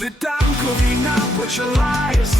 світанку війна почалась,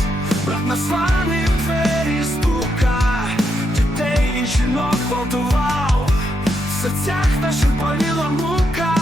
брат на в двері стука, дітей і жінок гвалтував, в серцях наших боліла мука,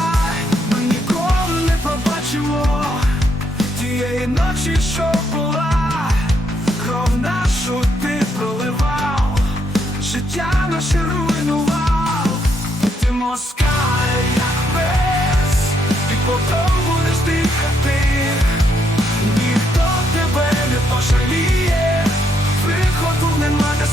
ми ніколи не побачимо тієї ночі, що була,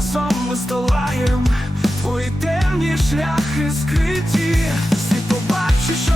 Разом ми здолаєм твої темні шляхи скриті. Ти побачиш, що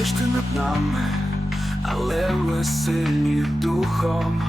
Лютуєш ти над нами, але ми сильні духом.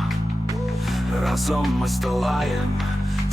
Разом ми здолаєм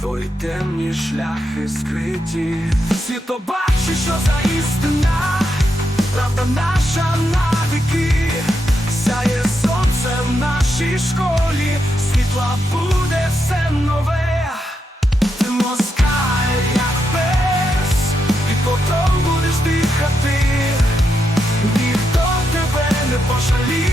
твої темні шляхи скриті. Світо бачить, що за істина, правда наша навіки. Сяє сонце в нашій школі, світла буде все нове.